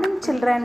morning, children.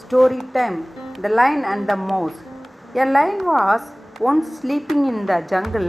Story time The Lion and the Mouse. A lion was once sleeping in the jungle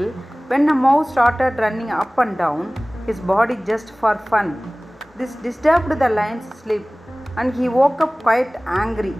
when a mouse started running up and down his body just for fun. This disturbed the lion's sleep and he woke up quite angry.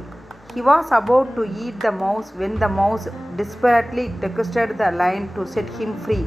He was about to eat the mouse when the mouse desperately requested the lion to set him free.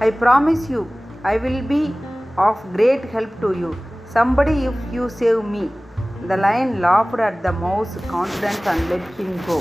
I promise you, I will be of great help to you. Somebody, if you save me. The lion laughed at the mouse's confidence and let him go.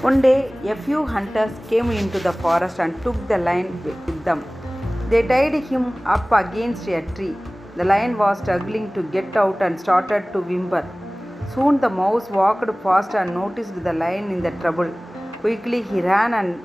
One day, a few hunters came into the forest and took the lion with them. They tied him up against a tree. The lion was struggling to get out and started to whimper. Soon the mouse walked past and noticed the lion in the trouble. Quickly he ran and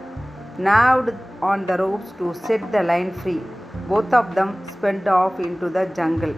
gnawed on the ropes to set the lion free. Both of them sped off into the jungle.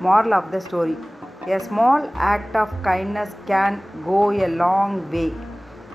Moral of the story A small act of kindness can go a long way.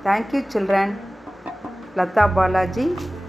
Thank you, children. Latha Balaji.